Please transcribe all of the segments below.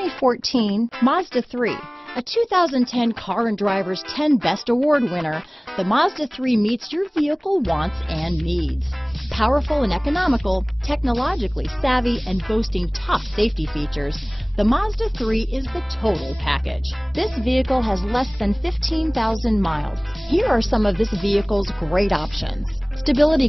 2014 Mazda 3. A 2010 Car and Driver's 10 Best Award winner, the Mazda 3 meets your vehicle wants and needs. Powerful and economical, technologically savvy, and boasting top safety features, the Mazda 3 is the total package. This vehicle has less than 15,000 miles. Here are some of this vehicle's great options stability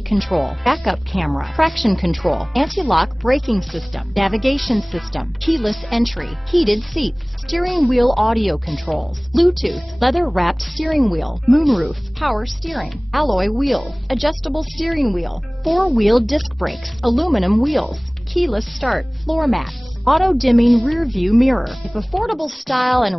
control, backup camera, traction control, anti-lock braking system, navigation system, keyless entry, heated seats, steering wheel audio controls, Bluetooth, leather wrapped steering wheel, moonroof, power steering, alloy wheels, adjustable steering wheel, four wheel disc brakes, aluminum wheels, keyless start, floor mats, auto dimming rear view mirror. If affordable style and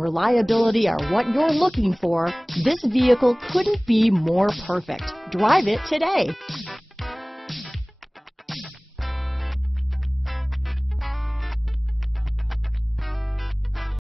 reliability are what you're looking for, this vehicle couldn't be more perfect. Drive it today.